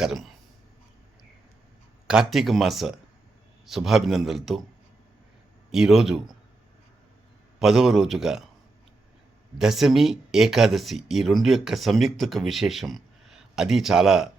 నమస్కారం. కార్తీక మాస శుభాభినందనలతో ఈరోజు పదవ రోజుగా దశమి ఏకాదశి ఈ రెండు యొక్క సంయుక్తక విశేషం. అది చాలా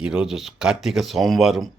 ఈరోజు కార్తీక సోమవారం.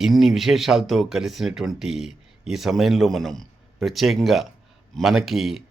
ఇన్ని విశేషాలతో కలిసినటువంటి ఈ సమయంలో మనం ప్రత్యేకంగా మనకి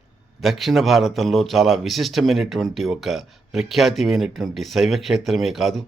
దక్షిణ భారతంలో చాలా విశిష్టమైనటువంటి ఒక ప్రఖ్యాతిమైనటువంటి శైవక్షేత్రమే కాదు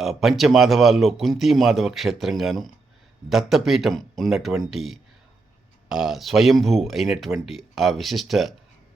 పంచమాధవాల్లో కుంతీ మాధవ క్షేత్రంగాను దత్తపీఠం ఉన్నటువంటి స్వయంభూ అయినటువంటి ఆ విశిష్ట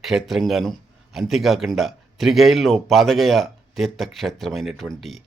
క్షేత్రంగాను అంతేకాకుండా త్రిగైల్లో పాదగయ తీర్థక్షేత్రమైనటువంటి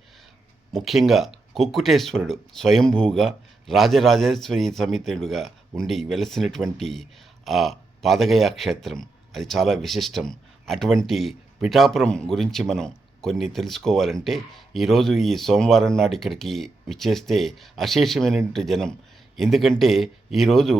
ముఖ్యంగా కుక్కుటేశ్వరుడు స్వయంభూగా రాజరాజేశ్వరి సమితుడుగా ఉండి వెలసినటువంటి ఆ పాదగయ క్షేత్రం. అది చాలా విశిష్టం. అటువంటి పిఠాపురం గురించి మనం కొన్ని తెలుసుకోవాలంటే ఈరోజు ఈ సోమవారం నాడు ఇక్కడికి విచ్చేస్తే అశేషమైనటువంటి జనం. ఎందుకంటే ఈరోజు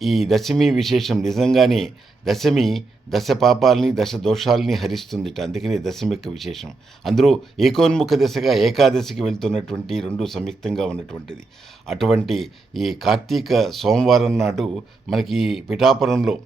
ఈ దశమి విశేషం నిజంగానే దశమి దశ పాపాలని దశ దోషాలని హరిస్తుందిట. అందుకనే దశమి యొక్క విశేషం. అందరూ ఏకోన్ముఖ దశగా ఏకాదశికి వెళ్తున్నటువంటి రెండు సంయుక్తంగా ఉన్నటువంటిది. అటువంటి ఈ కార్తీక సోమవారం నాడు మనకి పిఠాపురంలో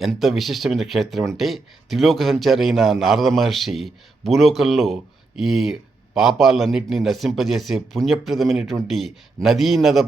ఎంత విశిష్టమైన క్షేత్రం అంటే త్రిలోక సంచారి అయిన నారద మహర్షి భూలోకంలో ఈ పాపాలన్నింటినీ నశింపజేసే పుణ్యప్రదమైనటువంటి నదీ నద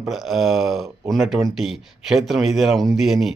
ఉన్నటువంటి క్షేత్రం ఏదైనా ఉంది అని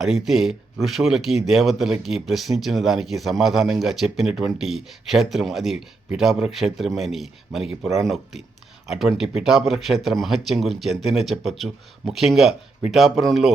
అడిగితే ఋషువులకి దేవతలకి ప్రశ్నించిన దానికి సమాధానంగా చెప్పినటువంటి క్షేత్రం అది పిఠాపుర క్షేత్రమే అని మనకి పురాణోక్తి. అటువంటి పిఠాపుర క్షేత్ర మహత్యం గురించి ఎంతైనా చెప్పచ్చు. ముఖ్యంగా పిఠాపురంలో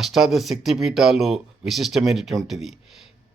అష్టాదశ శక్తిపీఠాలు విశిష్టమైనటువంటిది.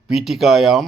పీఠికాయాం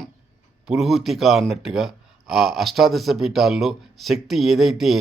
పురుహూతిక అన్నట్టుగా ఆ అష్టాదశ పీఠాల్లో శక్తి ఏదైతే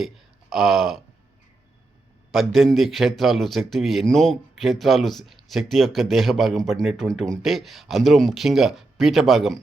పద్దెనిమిది క్షేత్రాలు శక్తివి ఎన్నో క్షేత్రాలు శక్తి యొక్క దేహభాగం పడినటువంటి ఉంటే అందులో ముఖ్యంగా పీఠభాగం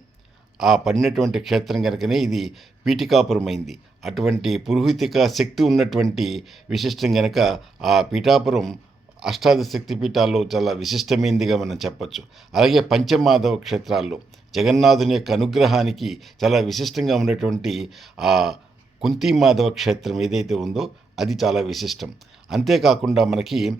ఆ పడినటువంటి క్షేత్రం కనుకనే ఇది పీఠికాపురమైంది. అటువంటి పురోహితిక శక్తి ఉన్నటువంటి విశిష్టం గనక ఆ పీఠాపురం అష్టాదశ శక్తి పీఠాల్లో చాలా విశిష్టమైనదిగా మనం చెప్పచ్చు. అలాగే పంచమాధవ క్షేత్రాల్లో జగన్నాథుని యొక్క అనుగ్రహానికి చాలా విశిష్టంగా ఉన్నటువంటి ఆ కుంతీ మాధవ క్షేత్రం ఏదైతే ఉందో అది చాలా విశిష్టం. అంతేకాకుండా మనకి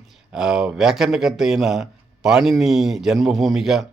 వ్యాకరణకర్త అయిన పాణిని జన్మభూమిగా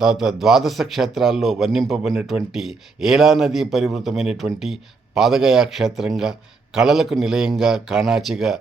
తర్వాత ద్వాదశ క్షేత్రాల్లో వర్ణింపబడినటువంటి ఏలా నది పరివృతమైనటువంటి పాదగయా క్షేత్రంగా కళలకు నిలయంగా కాణాచిగా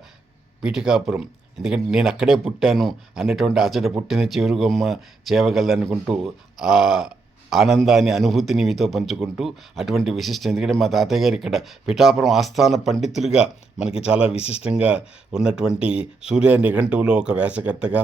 పీఠికాపురం. ఎందుకంటే నేను అక్కడే పుట్టాను అన్నటువంటి అచట పుట్టిన చివరిగొమ్మ చేయగలదనుకుంటూ ఆ ఆనందాన్ని అనుభూతిని మీతో పంచుకుంటూ అటువంటి విశిష్టం. ఎందుకంటే మా తాతయ్య గారు ఇక్కడ పిఠాపురం ఆస్థాన పండితులుగా మనకి చాలా విశిష్టంగా ఉన్నటువంటి సూర్య నిఘంటువులో ఒక వ్యాసకర్తగా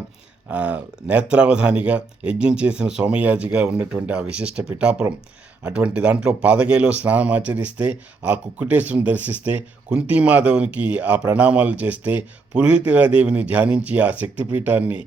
నేత్రావధానిగా యజ్ఞం చేసిన సోమయాజిగా ఉన్నటువంటి ఆ విశిష్ట పిఠాపురం అటువంటి దాంట్లో పాదగేలో స్నానం ఆచరిస్తే ఆ కుక్కుటేశ్వరం దర్శిస్తే కుంతీమాధవునికి ఆ ప్రణామాలు చేస్తే పురోహితగాదేవిని ధ్యానించి ఆ శక్తిపీఠాన్ని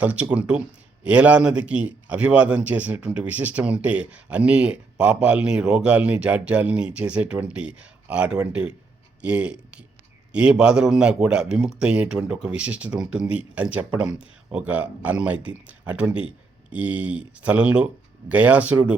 తలుచుకుంటూ ఏలా నదికి అభివాదం చేసినటువంటి విశిష్టం ఉంటే అన్ని పాపాలని రోగాల్ని జాడ్యాల్ని చేసేటువంటి అటువంటి ఏ ఏ బాధలు ఉన్నా కూడా విముక్తి అయ్యేటువంటి ఒక విశిష్టత ఉంటుంది అని చెప్పడం ఒక అనుమైతి. అటువంటి ఈ స్థలంలో గయాసురుడు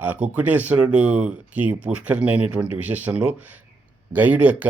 ఆ కుక్కుటేశ్వరుడుకి అయినటువంటి విశిష్టంలో గయుడు యొక్క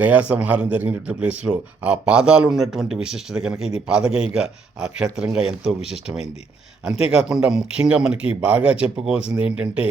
గయా సంహారం జరిగినటువంటి ప్లేస్లో ఆ పాదాలు ఉన్నటువంటి విశిష్టత కనుక ఇది పాదగయగా ఆ క్షేత్రంగా ఎంతో విశిష్టమైంది. అంతేకాకుండా ముఖ్యంగా మనకి బాగా చెప్పుకోవాల్సింది ఏంటంటే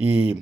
ఈ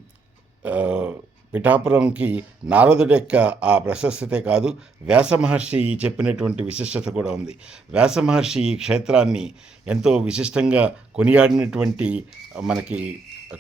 పిఠాపురంకి నారదుడి యొక్క ఆ ప్రశస్తతే కాదు. వ్యాస మహర్షి చెప్పినటువంటి విశిష్టత కూడా ఉంది. వ్యాస మహర్షి ఈ క్షేత్రాన్ని ఎంతో విశిష్టంగా కొనియాడినటువంటి మనకి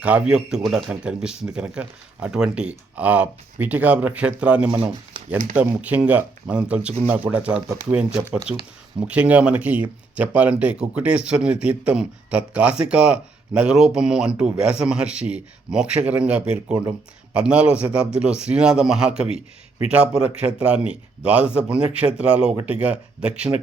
కావ్యోక్తి కూడా కనుక కనిపిస్తుంది కనుక అటువంటి ఆ పీఠికాపుర క్షేత్రాన్ని మనం ఎంత ముఖ్యంగా మనం తలుచుకున్నా కూడా చాలా తక్కువే అని చెప్పచ్చు. ముఖ్యంగా మనకి చెప్పాలంటే కుక్కుటేశ్వరుని తీర్థం తత్కాశికా నగరోపము అంటూ వ్యాస మహర్షి మోక్షకరంగా పేర్కొనడం. పద్నాలుగవ శతాబ్దిలో శ్రీనాథ మహాకవి పిఠాపుర క్షేత్రాన్ని ద్వాదశ పుణ్యక్షేత్రాల్లో ఒకటిగా దక్షిణ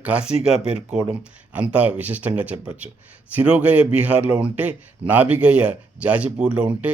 కాశీగా పేర్కోవడం అంతా విశిష్టంగా చెప్పచ్చు. సిరోగయ్య బీహార్లో ఉంటే నాభిగయ్య జాజిపూర్లో ఉంటే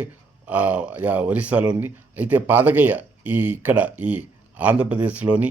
ఒరిస్సాలోని ఒరిస్సాలో ఉంది. అయితే పాదగయ్య ఈ ఇక్కడ ఈ ఆంధ్రప్రదేశ్లోని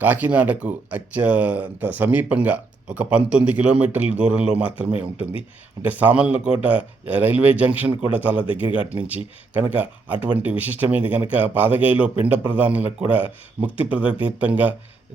కాకినాడకు అత్యంత సమీపంగా ఒక పంతొమ్మిది కిలోమీటర్ల దూరంలో మాత్రమే ఉంటుంది. అంటే సామర్లకోట రైల్వే జంక్షన్ కూడా చాలా దగ్గరగా అటు నుంచి కనుక అటువంటి విశిష్టమైనది కనుక పాదగైలో పిండ ప్రధానులకు కూడా ముక్తిప్రద తీర్థంగా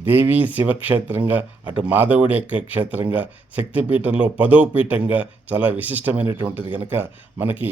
దేవీ శివక్షేత్రంగా అటు మాధవుడి యొక్క క్షేత్రంగా శక్తిపీఠంలో పదవ పీఠంగా చాలా విశిష్టమైనటువంటిది కనుక మనకి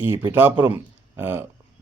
ఈ పిఠాపురం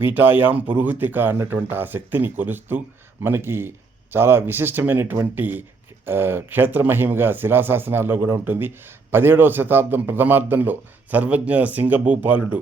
పీఠాయాం పురుహుతిక అన్నటువంటి ఆ శక్తిని కొలుస్తూ మనకి చాలా విశిష్టమైనటువంటి క్షేత్రమహిమగా శిలాశాసనాల్లో కూడా ఉంటుంది. పదిహేడవ శతాబ్దం ప్రథమార్థంలో సర్వజ్ఞ సింగభూపాలుడు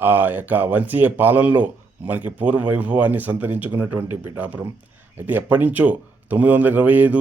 ఆ యొక్క వంశీయ పాలనలో మనకి పూర్వ వైభవాన్ని సంతరించుకున్నటువంటి పిఠాపురం. అయితే ఎప్పటి నుంచో తొమ్మిది వందల ఇరవై ఐదు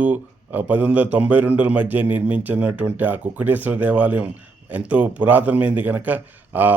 పది వందల తొంభై రెండుల మధ్య నిర్మించినటువంటి ఆ కుక్కటేశ్వర దేవాలయం ఎంతో పురాతనమైంది కనుక ఆ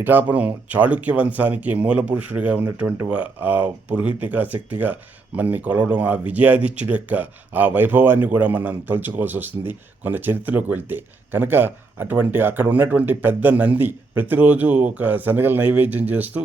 పిఠాపురం చాళుక్య వంశానికి మూలపురుషుడిగా ఉన్నటువంటి ఆ పురోహితిక శక్తిగా మనని కొలవడం ఆ విజయాదిత్యుడి యొక్క ఆ వైభవాన్ని కూడా మనం తలుచుకోవాల్సి వస్తుంది కొంత చరిత్రలోకి వెళ్తే. కనుక అటువంటి అక్కడ ఉన్నటువంటి పెద్ద నంది ప్రతిరోజు ఒక శనగల నైవేద్యం చేస్తూ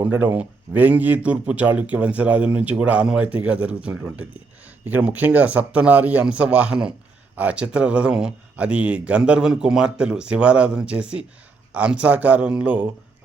ఉండడం వేంగి తూర్పు చాళుక్య వంశరాజుల నుంచి కూడా ఆనవాయితీగా జరుగుతున్నటువంటిది. ఇక్కడ ముఖ్యంగా సప్తనారి అంశవాహనం ఆ చిత్రరథం అది గంధర్వుని కుమార్తెలు శివారాధన చేసి అంశాకారంలో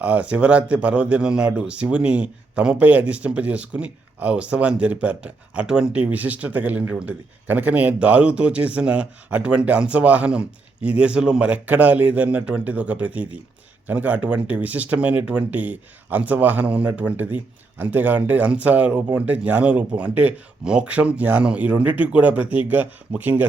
ఆ శివరాత్రి పర్వదినం నాడు శివుని తమపై అధిష్టింపజేసుకుని ఆ ఉత్సవాన్ని జరిపారట. అటువంటి విశిష్టత కలిగినటువంటిది. కనుకనే దారుతో చేసిన అటువంటి అంశవాహనం ఈ దేశంలో మరెక్కడా లేదన్నటువంటిది ఒక ప్రతీది కనుక అటువంటి విశిష్టమైనటువంటి అంశవాహనం ఉన్నటువంటిది అంతేకాదంటే అంశ రూపం అంటే జ్ఞాన రూపం అంటే మోక్షం జ్ఞానం ఈ రెండింటికి కూడా ప్రతీకగా ముఖ్యంగా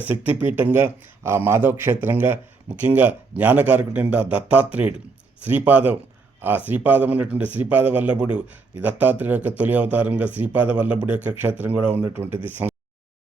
శక్తిపీఠంగా ఆ మాధవ క్షేత్రంగా ముఖ్యంగా జ్ఞానకారకుడైన దత్తాత్రేయుడు శ్రీపాదం. ఆ శ్రీపాదం ఉన్నటువంటి శ్రీపాద వల్లభుడు ఈ దత్తాత్రేయుడు యొక్క తొలి అవతారంగా శ్రీపాద వల్లభుడు యొక్క క్షేత్రం కూడా ఉన్నటువంటిది